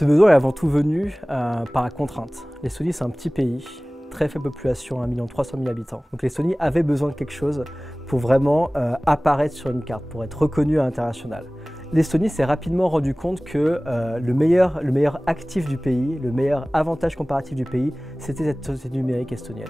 Ce besoin est avant tout venu euh, par la contrainte. L'Estonie, c'est un petit pays, très faible population, 1 300 000 habitants. Donc l'Estonie avait besoin de quelque chose pour vraiment euh, apparaître sur une carte, pour être reconnue à l'international. L'Estonie s'est rapidement rendu compte que euh, le, meilleur, le meilleur actif du pays, le meilleur avantage comparatif du pays, c'était cette société numérique estonienne.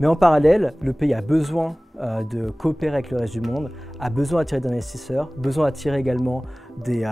Mais en parallèle, le pays a besoin de coopérer avec le reste du monde, a besoin d'attirer des investisseurs, besoin d'attirer également des,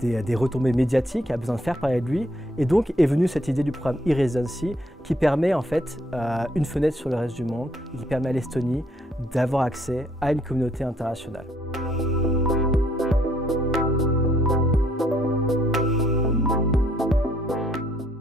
des, retombées médiatiques, a besoin de faire parler de lui. Et donc est venue cette idée du programme e-residency qui permet en fait euh, une fenêtre sur le reste du monde qui permet à l'Estonie d'avoir accès à une communauté internationale.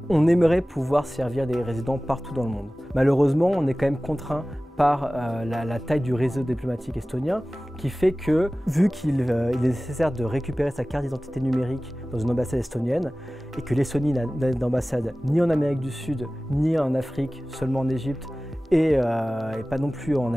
On aimerait pouvoir servir des résidents partout dans le monde. Malheureusement, on est quand même contraint par euh, la, taille du réseau diplomatique estonien, qui fait que, vu qu'il euh, est nécessaire de récupérer sa carte d'identité numérique dans une ambassade estonienne, et que l'Estonie n'a d'ambassade ni en Amérique du Sud, ni en Afrique, seulement en Égypte, et, euh, pas non plus en,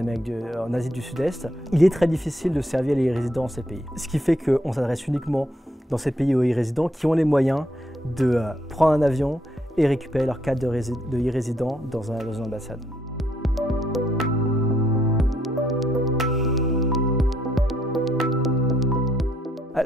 Asie du Sud-Est, il est très difficile de servir les résidents dans ces pays. Ce qui fait qu'on s'adresse uniquement dans ces pays aux e-résidents qui ont les moyens de prendre un avion et récupérer leur carte de, e-résident dans une ambassade.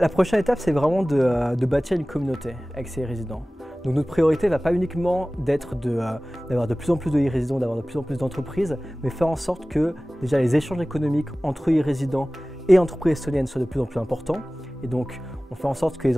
La prochaine étape, c'est vraiment euh, de, bâtir une communauté avec ces résidents. Donc notre priorité ne va pas uniquement d'être euh, d'avoir de, plus en plus de e-résidents, d'avoir de plus en plus d'entreprises, mais faire en sorte que déjà les échanges économiques entre e-résidents et entreprises estoniennes soient de plus en plus importants. Et donc on fait en sorte que les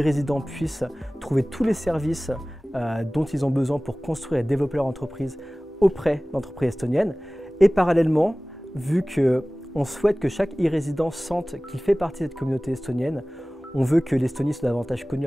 e-résidents puissent trouver tous les services euh, dont ils ont besoin pour construire et développer leur entreprise auprès d'entreprises estoniennes. Et parallèlement, vu qu'on souhaite que chaque e-résident sente qu'il fait partie de cette communauté estonienne, on veut que l'Estonie soit davantage connue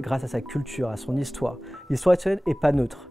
grâce à sa culture, à son histoire. L'histoire estonienne n'est pas neutre.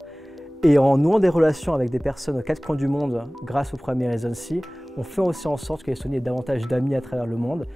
Et en nouant des relations avec des personnes aux quatre coins du monde grâce au premier Residency, on fait aussi en sorte que l'Estonie ait davantage d'amis à travers le monde.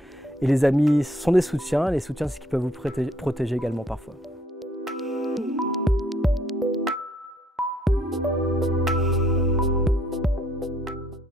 Et les amis sont des soutiens, les soutiens c'est ce qui peuvent vous protéger également parfois.